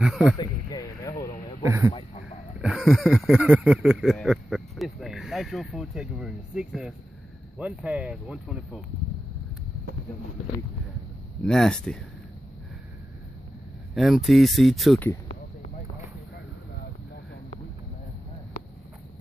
I think it's game, man. Hold on, man. Both might talk about it. This thing, Nitro Full Tech conversion, 6S, one pass, 124. Nasty. MTC took it.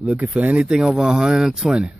Looking for anything over 120.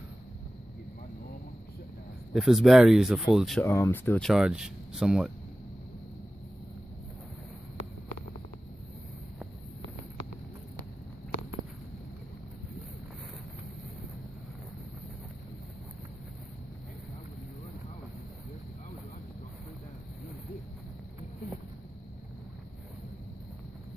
If his battery is a full, ch- um, still charged somewhat.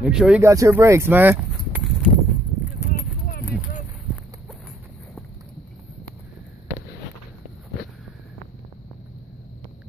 Make sure you got your brakes, man.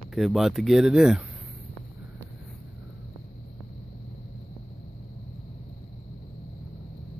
Okay, about to get it in.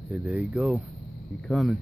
Okay, there you go. You coming.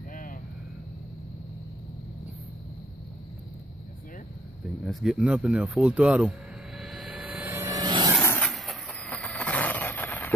I think that's getting up in there, full throttle.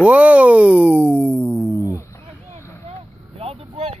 Whoa! Get off the brake.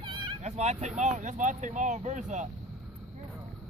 That's why I take my that's why I take my reverse out.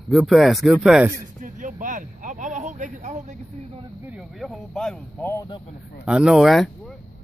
Good pass, good pass. See the strength of your body. I, I, hope they can I hope they can see this on this video, but your whole body was balled up in the front. I know, right?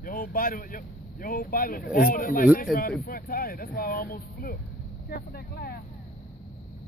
Your whole body your, your whole body was balled up like this it- the front tire. That's why I almost flipped. Careful that glass.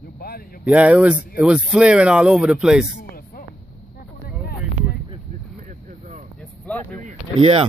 Your body, your Yeah, it was it was flaring all over the place. cool or something. Careful that glass. Okay, so it's, it's, it's, it's, uh, It's flopping. Yeah.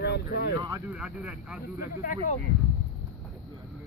Yeah, it, it's balled up around the okay, tire. you know, I do, I do that, I do that this week.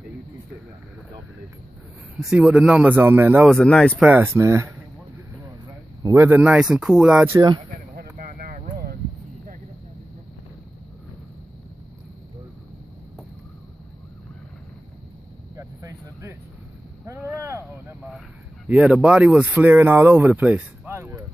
Yeah, you keep sitting out, man. It's off. See what the numbers are, man. That was a nice pass, man. Weather nice and cool out here. I got it a 100 mile an hour run. Got you facing the ditch. Turn around. Oh, never mind. Yeah, the body was flaring all over the place.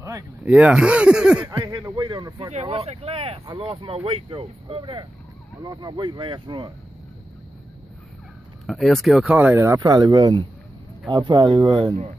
Body was ugly. Yeah. I ain't had no weight on the front. I DJ, watch lost, that glass. I lost my weight though. Over there. I lost my weight last run. An L scale car like that, I probably run. I probably run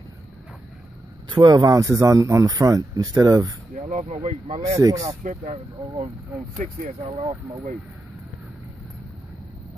12 ounces on on the front instead of. Yeah, I lost my weight. My last Six. one I flipped out on, on, on six years. I lost my weight.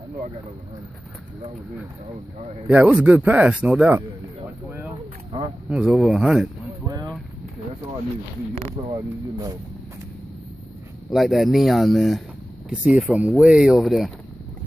I know I got over 100. 'cause I was in. I was, I had, Yeah, it was a good pass, no doubt. yeah, yeah. Huh? It was over 100. 112. Yeah, that's all I need to see. That's all I need, you know. Like that neon, man. You can see it from way over there.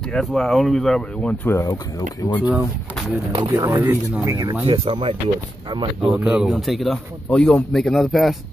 Yeah, that's why. I only reason I 112. Okay, okay, 12. Yeah, then we'll get that reading on there, man. test. I might do it. I might do oh, Okay, you gonna one. take it off? Oh, you gonna make another pass?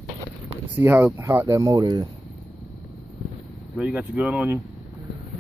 See how hot that motor is. Ray, you got your gun on you?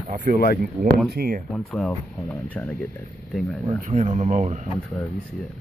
I feel like 110. 112. Hold on, I'm trying to get that thing right now. 110 on the motor. 112, you see it?